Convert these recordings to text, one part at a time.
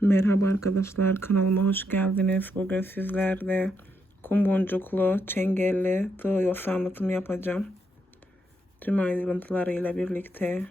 Merhaba arkadaşlar kanalıma hoş geldiniz. Bugün sizlerle kum boncuklu, çengelli tığ yosu anlatımı yapacağım. Tüm ayrıntılarıyla birlikte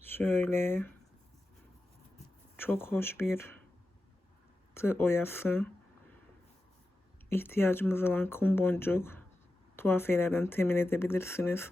şöyle çok hoş bir tığ oyası ihtiyacımız olan kum boncuk tuhafiyelerden temin edebilirsiniz.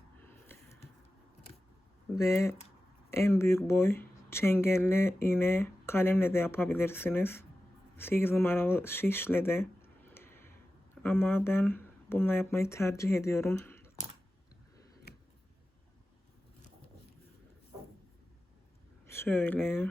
Ve en büyük boy çengelli iğne kalemle de yapabilirsiniz. 8 numaralı şişle de. Ama ben bununla yapmayı tercih ediyorum. Şöyle.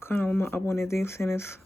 Kanalıma abone değilseniz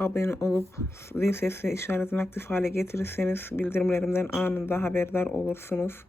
abone olup zil sesi işaretini aktif hale getirirseniz bildirimlerimden anında haberdar olursunuz.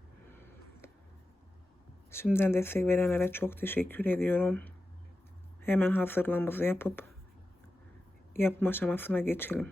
Şimdiden destek verenlere çok teşekkür ediyorum. Hemen hazırlığımızı yapıp yapma aşamasına geçelim.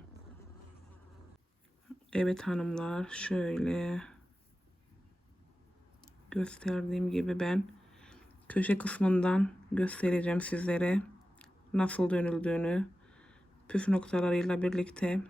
Evet hanımlar şöyle gösterdiğim gibi ben köşe kısmından göstereceğim sizlere nasıl dönüldüğünü püf noktalarıyla birlikte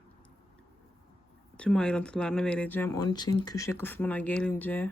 tüm ayrıntılarını vereceğim. Onun için köşe kısmına gelince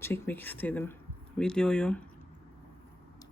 çekmek istedim videoyu.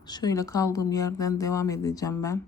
Şöyle kaldığım yerden devam edeceğim ben.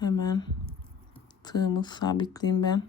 Hemen tığımı sabitleyeyim ben.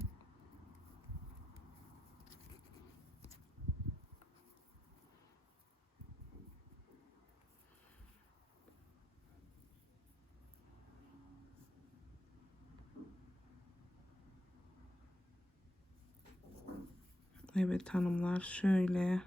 Evet hanımlar şöyle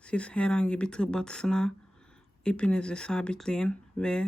siz herhangi bir tığ batısına ipinizi sabitleyin ve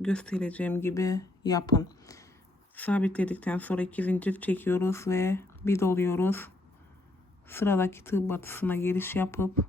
göstereceğim gibi yapın. Sabitledikten sonra iki zincir çekiyoruz ve bir doluyoruz. Sıradaki tığ batısına giriş yapıp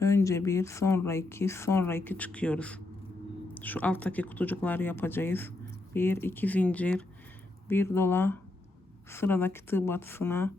önce bir sonra iki sonra iki çıkıyoruz. Şu alttaki kutucukları yapacağız. Bir iki zincir bir dola sıradaki tığ batısına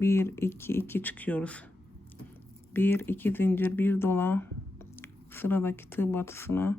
1 2 2 çıkıyoruz. 1 2 zincir bir dola. Sıradaki tığ batısına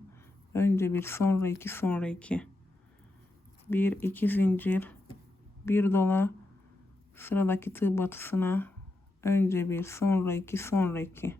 önce bir sonra iki sonra iki. 1 2 zincir bir dola. Sıradaki tığ batısına önce bir sonra iki sonra iki.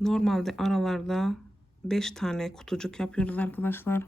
Normalde aralarda 5 tane kutucuk yapıyoruz arkadaşlar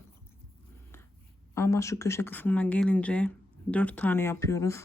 ama şu köşe kısmına gelince 4 tane yapıyoruz.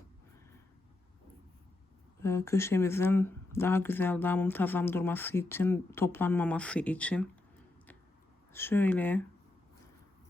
Ee, köşemizin daha güzel, daha muntazam durması için, toplanmaması için. Şöyle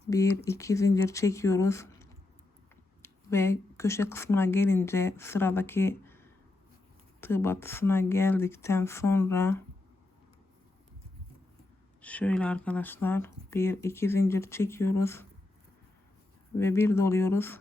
bir iki zincir çekiyoruz. Ve köşe kısmına gelince sıradaki tığ batısına geldikten sonra şöyle arkadaşlar bir iki zincir çekiyoruz ve bir doluyoruz.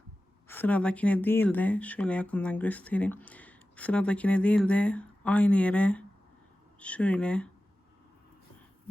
Sıradakine değil de şöyle yakından göstereyim. Sıradakine değil de aynı yere şöyle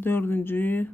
dördüncüyü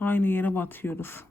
aynı yere batıyoruz.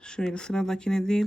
Şöyle sıradakine değil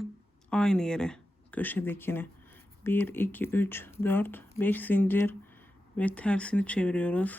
aynı yere köşedekine. 1 2 3 4 5 zincir ve tersini çeviriyoruz.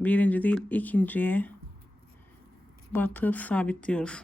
Birinci değil ikinciye batıp sabitliyoruz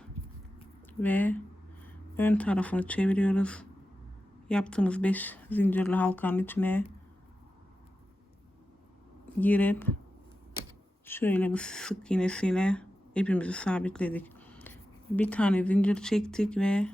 ve ön tarafını çeviriyoruz. Yaptığımız 5 zincirli halkanın içine girip şöyle bir sık iğnesiyle ipimizi sabitledik. Bir tane zincir çektik ve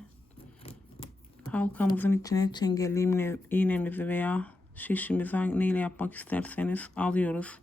halkamızın içine çengelli iğnemizi veya şişimizi neyle yapmak isterseniz alıyoruz.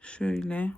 Şöyle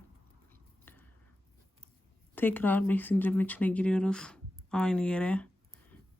tekrar 5 zincirin içine giriyoruz aynı yere.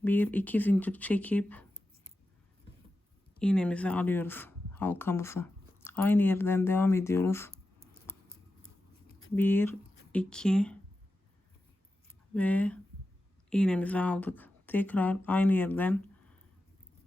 Bir iki zincir çekip iğnemizi alıyoruz halkamızı. Aynı yerden devam ediyoruz. Bir iki ve iğnemizi aldık. Tekrar aynı yerden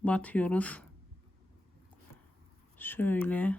batıyoruz. Şöyle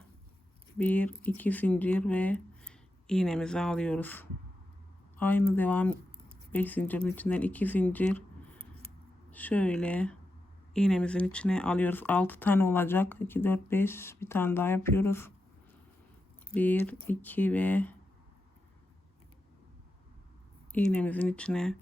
bir iki zincir ve iğnemizi alıyoruz. Aynı devam 5 zincirin içinden 2 zincir şöyle iğnemizin içine alıyoruz. 6 tane olacak. 2 4 5 bir tane daha yapıyoruz. 1 2 ve iğnemizin içine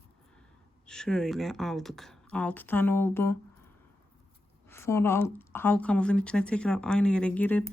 şöyle aldık. 6 tane oldu. Sonra al- halkamızın içine tekrar aynı yere girip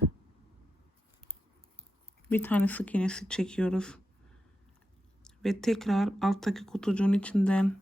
bir tane sık iğnesi çekiyoruz. Ve tekrar alttaki kutucuğun içinden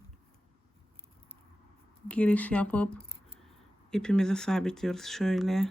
giriş yapıp ipimizi sabitliyoruz. Şöyle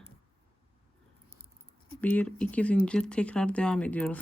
bir iki zincir tekrar devam ediyoruz.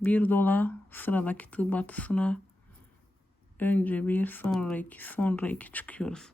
Bir dola sıradaki tığ batısına önce bir sonra iki sonra iki çıkıyoruz.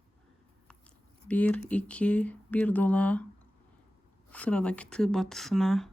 Bir iki bir dola sıradaki tığ batısına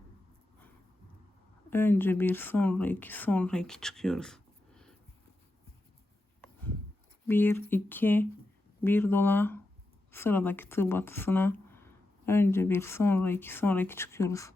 önce bir sonra iki sonra iki çıkıyoruz. Bir iki bir dola sıradaki tığ batısına önce bir sonra iki sonra iki çıkıyoruz.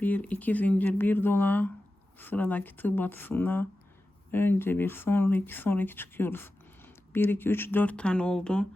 Bir iki zincir bir dola sıradaki tığ batısında önce bir sonra iki sonra iki çıkıyoruz. 1 2 3 4 tane oldu.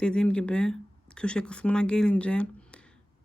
Dediğim gibi köşe kısmına gelince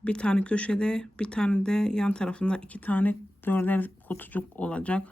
bir tane köşede bir tane de yan tarafında iki tane dörder kutucuk olacak.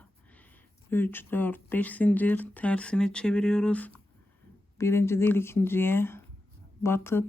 3 4 5 zincir tersine çeviriyoruz. Birinci değil ikinciye batıp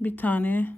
bir tane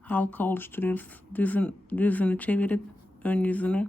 halka oluşturuyoruz. Düzün düzünü çevirip ön yüzünü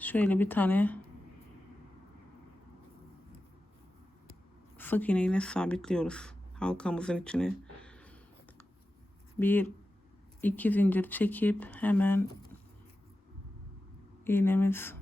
şöyle bir tane sık iğne ile sabitliyoruz halkamızın içine. Bir iki zincir çekip hemen iğnemiz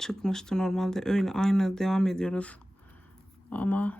çıkmıştı normalde. Öyle aynı devam ediyoruz. Ama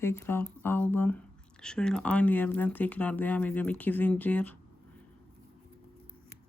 tekrar aldım. Şöyle aynı yerden tekrar devam ediyorum. İki zincir.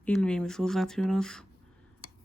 İlmeğimizi uzatıyoruz.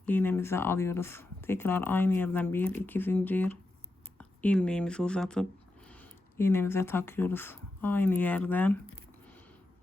İğnemizi alıyoruz. Tekrar aynı yerden bir iki zincir. İlmeğimizi uzatıp iğnemize takıyoruz. Aynı yerden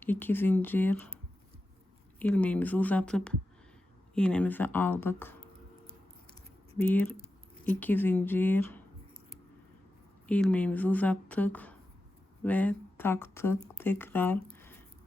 iki zincir. İlmeğimizi uzatıp iğnemizi aldık. Bir iki zincir. İlmeğimizi uzattık ve taktık tekrar.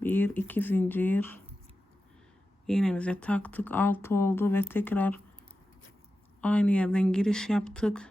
Bir iki zincir. İğnemize taktık. Altı oldu ve tekrar aynı yerden giriş yaptık.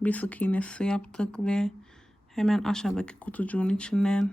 Bir sık iğnesi yaptık ve hemen aşağıdaki kutucuğun içinden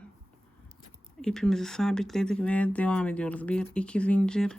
ipimizi sabitledik ve devam ediyoruz. Bir iki zincir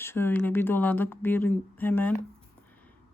şöyle bir doladık. Bir hemen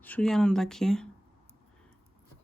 şu yanındaki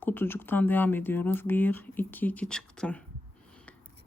kutucuktan devam ediyoruz. 1 2 2 çıktım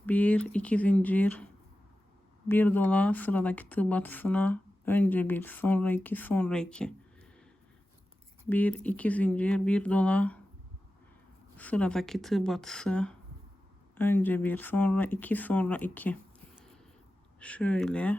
1 2 zincir. Bir dola sıradaki tığ batısına. Önce bir sonra iki sonra iki. Bir iki zincir. Bir dola sıradaki tığ batısı. Önce bir sonra iki sonra iki. Şöyle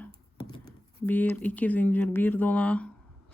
bir iki zincir bir dola.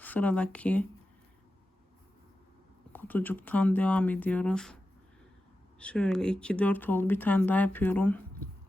Sıradaki kutucuktan devam ediyoruz. Şöyle 2 4 oldu. Bir tane daha yapıyorum.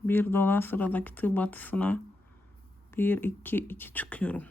Bir dola sıradaki tığ batısına 1 2 2 çıkıyorum.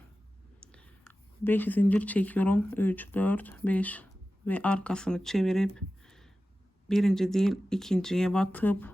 5 zincir çekiyorum. 3 4 5 ve arkasını çevirip birinci değil ikinciye batıp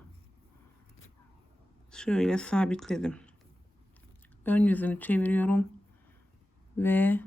şöyle sabitledim ön yüzünü çeviriyorum ve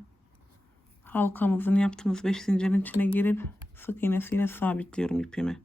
halkamızın yaptığımız 5 zincirin içine girip sık iğnesiyle sabitliyorum ipimi.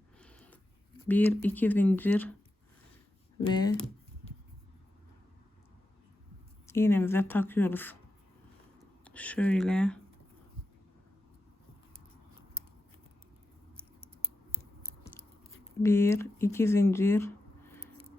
1 2 zincir ve iğnemize takıyoruz. Şöyle. Bir iki zincir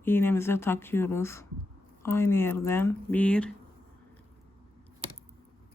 iğnemize takıyoruz aynı yerden bir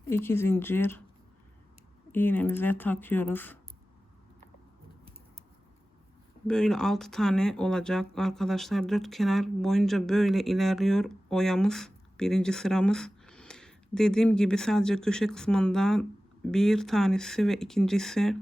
iki zincir iğnemize takıyoruz. Böyle altı tane olacak. Arkadaşlar dört kenar boyunca böyle ilerliyor oyamız birinci sıramız. Dediğim gibi sadece köşe kısmından bir tanesi ve ikincisi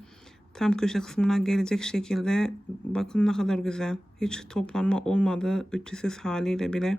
tam köşe kısmına gelecek şekilde. Bakın ne kadar güzel. Hiç toplanma olmadı ütüsüz haliyle bile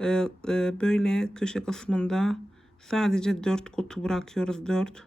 e, e, böyle köşe kısmında sadece 4 kutu bırakıyoruz 4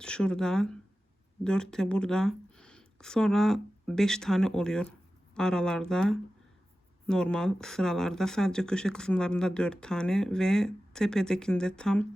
şurada 4 de burada sonra 5 tane oluyor aralarda normal sıralarda sadece köşe kısımlarında 4 tane ve tepedekinde tam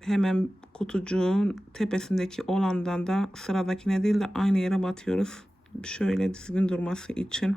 hemen kutucuğun tepesindeki olandan da sıradakine değil de aynı yere batıyoruz. Şöyle düzgün durması için.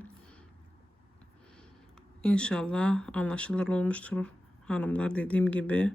İnşallah anlaşılır olmuştur hanımlar dediğim gibi.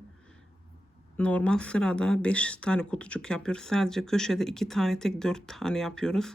Normal sırada 5 tane kutucuk yapıyoruz. Sadece köşede 2 tane tek 4 tane yapıyoruz.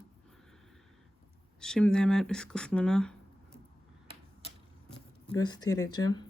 Şimdi hemen üst kısmını göstereceğim.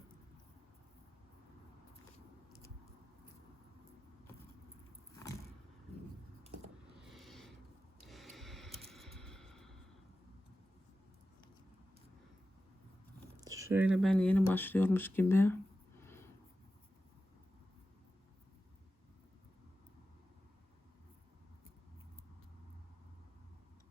Şöyle ben yeni başlıyormuş gibi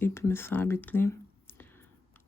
ipimi sabitleyeyim.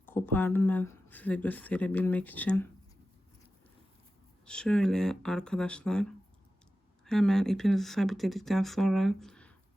Kopardım ben size gösterebilmek için. Şöyle arkadaşlar hemen ipinizi sabitledikten sonra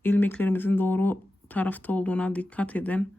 ilmeklerimizin doğru tarafta olduğuna dikkat edin.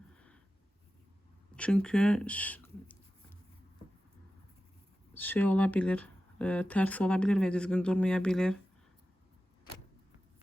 Çünkü şey olabilir, e, ters olabilir ve düzgün durmayabilir.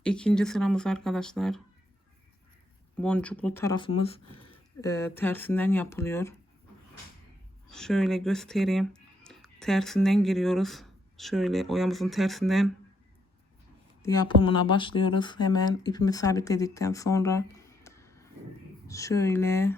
İkinci sıramız arkadaşlar boncuklu tarafımız e, tersinden yapılıyor. Şöyle göstereyim. Tersinden giriyoruz. Şöyle oyamızın tersinden yapımına başlıyoruz. Hemen ipimi sabitledikten sonra şöyle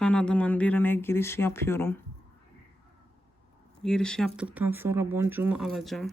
kanadımın birine giriş yapıyorum. Giriş yaptıktan sonra boncuğumu alacağım.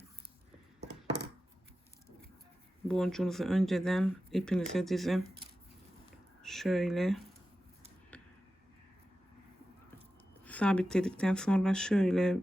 Boncuğunuzu önceden ipinize dizin. Şöyle sabitledikten sonra şöyle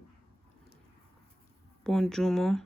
boncuğumu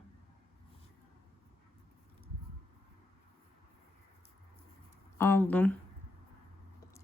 aldım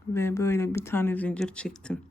ve böyle bir tane zincir çektim.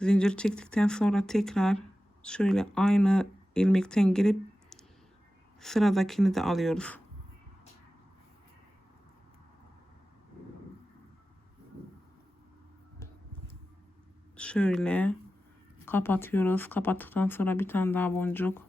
Zincir çektikten sonra tekrar şöyle aynı ilmekten girip sıradakini de alıyoruz. Şöyle kapatıyoruz. Kapattıktan sonra bir tane daha boncuk.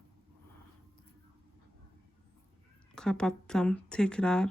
Kapattım. Tekrar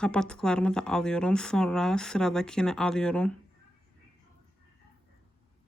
kapattıklarımı da alıyorum. Sonra sıradakini alıyorum.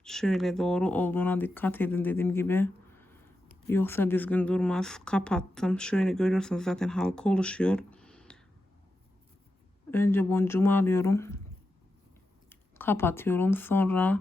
Şöyle doğru olduğuna dikkat edin dediğim gibi. Yoksa düzgün durmaz. Kapattım. Şöyle görüyorsunuz zaten halka oluşuyor. Önce boncuğumu alıyorum. Kapatıyorum. Sonra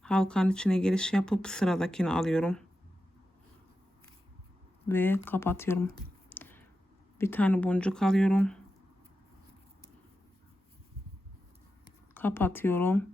halkanın içine giriş yapıp sıradakini alıyorum. Ve kapatıyorum. Bir tane boncuk alıyorum. Kapatıyorum.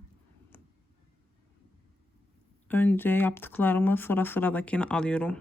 Önce yaptıklarımı sonra sıradakini alıyorum.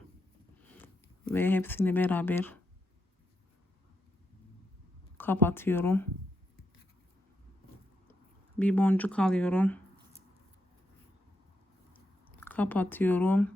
Ve hepsini beraber kapatıyorum. Bir boncuk alıyorum. Kapatıyorum.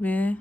Ve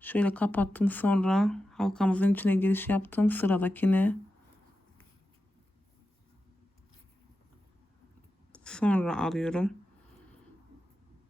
şöyle kapattım sonra halkamızın içine giriş yaptım. Sıradakini sonra alıyorum.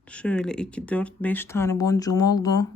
Şöyle 2 4 5 tane boncuğum oldu.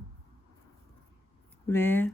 Ve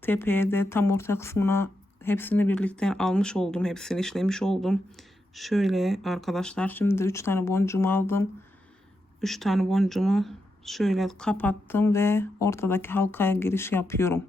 tepeye de tam orta kısmına hepsini birlikte almış oldum. Hepsini işlemiş oldum. Şöyle arkadaşlar şimdi 3 tane boncuğumu aldım. 3 tane boncuğumu şöyle kapattım ve ortadaki halkaya giriş yapıyorum.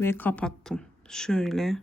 Ve kapattım. Şöyle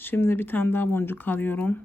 Şimdi bir tane daha boncuk alıyorum.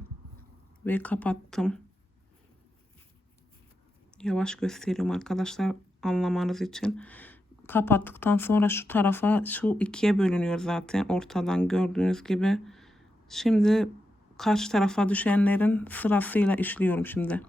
Ve kapattım. Yavaş gösteriyorum arkadaşlar anlamanız için. Kapattıktan sonra şu tarafa şu ikiye bölünüyor zaten ortadan gördüğünüz gibi. Şimdi karşı tarafa düşenlerin sırasıyla işliyorum şimdi.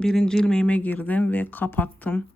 Birinci ilmeğime girdim ve kapattım.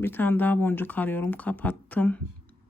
Bir tane daha boncuk alıyorum. Kapattım.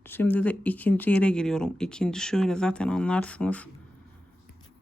Şimdi de ikinci yere giriyorum. İkinci şöyle zaten anlarsınız.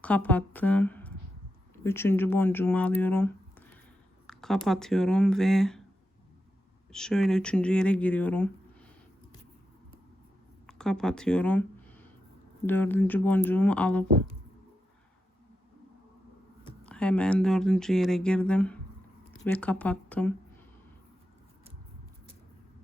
Kapattım. Üçüncü boncuğumu alıyorum. Kapatıyorum ve şöyle üçüncü yere giriyorum. Kapatıyorum. Dördüncü boncuğumu alıp hemen dördüncü yere girdim ve kapattım.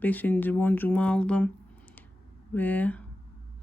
Beşinci boncuğumu aldım ve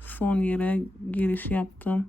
son yere giriş yaptım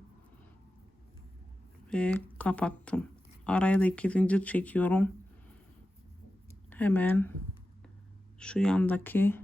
ve kapattım. Araya da iki zincir çekiyorum. Hemen şu yandaki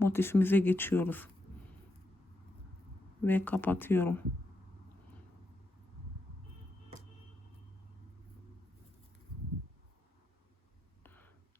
motifimize geçiyoruz ve kapatıyorum.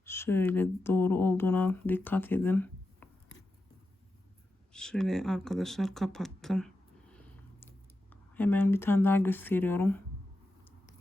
Şöyle doğru olduğuna dikkat edin. Şöyle arkadaşlar kapattım. Hemen bir tane daha gösteriyorum.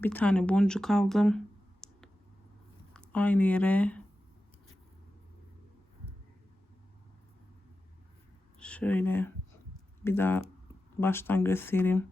Bir tane boncuk aldım. Aynı yere şöyle bir daha baştan göstereyim.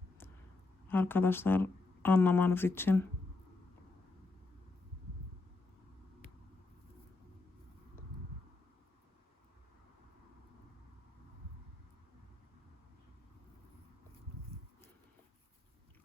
Arkadaşlar anlamanız için.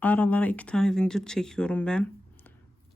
Aralara iki tane zincir çekiyorum ben.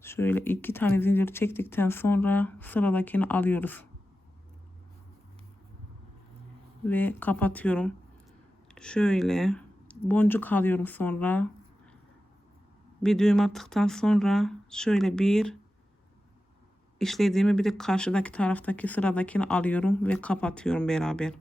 Şöyle iki tane zincir çektikten sonra sıradakini alıyoruz. Ve kapatıyorum. Şöyle boncuk alıyorum sonra. Bir düğüm attıktan sonra şöyle bir işlediğimi bir de karşıdaki taraftaki sıradakini alıyorum ve kapatıyorum beraber.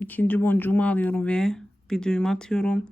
İkinci boncuğumu alıyorum ve bir düğüm atıyorum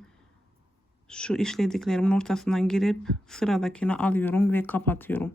şu işlediklerimin ortasından girip sıradakini alıyorum ve kapatıyorum.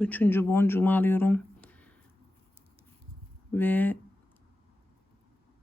Üçüncü boncuğumu alıyorum. Ve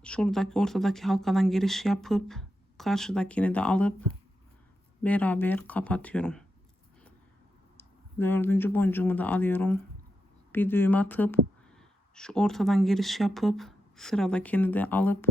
şuradaki ortadaki halkadan giriş yapıp karşıdakini de alıp beraber kapatıyorum. Dördüncü boncuğumu da alıyorum. Bir düğüm atıp şu ortadan giriş yapıp sıradakini de alıp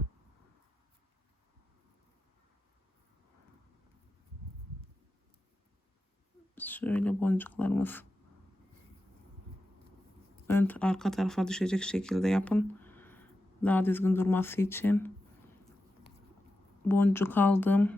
şöyle boncuklarımız ön arka tarafa düşecek şekilde yapın. Daha düzgün durması için. Boncuk aldım.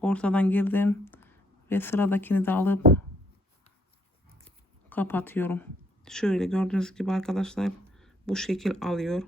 Ortadan girdim. Ve sıradakini de alıp kapatıyorum. Şöyle gördüğünüz gibi arkadaşlar bu şekil alıyor.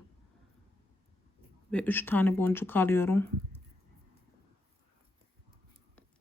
Ve 3 tane boncuk alıyorum.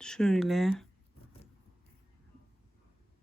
Şöyle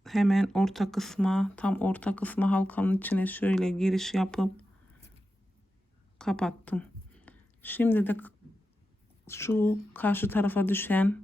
hemen orta kısma tam orta kısma halkanın içine şöyle giriş yapıp kapattım. Şimdi de şu karşı tarafa düşen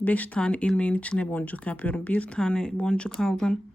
5 tane ilmeğin içine boncuk yapıyorum. Bir tane boncuk aldım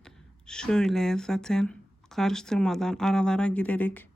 şöyle zaten karıştırmadan aralara girerek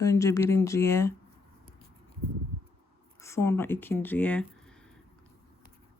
önce birinciye sonra ikinciye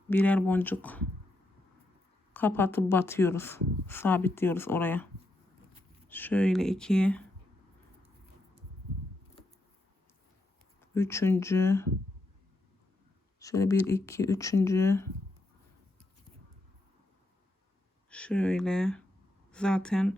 birer boncuk kapatıp batıyoruz sabitliyoruz oraya. Şöyle iki üçüncü şöyle bir iki üçüncü şöyle zaten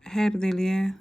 her deliğe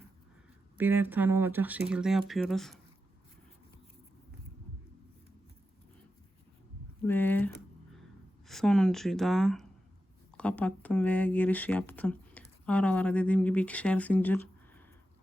birer tane olacak şekilde yapıyoruz. Ve sonuncuyu da kapattım ve giriş yaptım. Aralara dediğim gibi ikişer zincir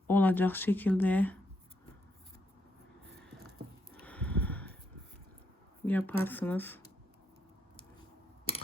olacak şekilde yaparsınız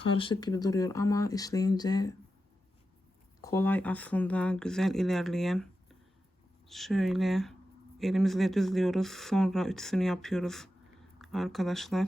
karışık gibi duruyor ama işleyince kolay aslında güzel ilerleyen. Şöyle elimizle düzlüyoruz sonra ütüsünü yapıyoruz arkadaşlar.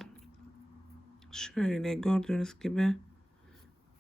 Şöyle gördüğünüz gibi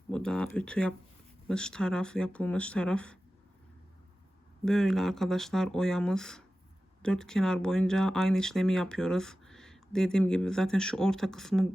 bu da ütü yapmış taraf yapılmış taraf. Böyle arkadaşlar oyamız. Dört kenar boyunca aynı işlemi yapıyoruz. Dediğim gibi zaten şu orta kısmı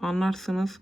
anlarsınız.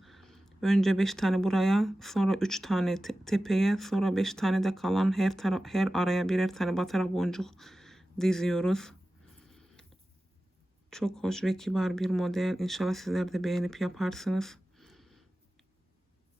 Önce 5 tane buraya, sonra 3 tane te- tepeye, sonra 5 tane de kalan her tara- her araya birer tane batarak boncuk diziyoruz. Çok hoş ve kibar bir model. İnşallah sizler de beğenip yaparsınız.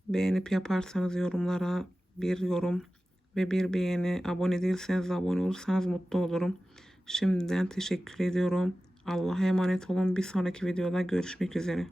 Beğenip yaparsanız yorumlara bir yorum ve bir beğeni. Abone değilseniz de abone olursanız mutlu olurum. Şimdiden teşekkür ediyorum. Allah'a emanet olun. Bir sonraki videoda görüşmek üzere.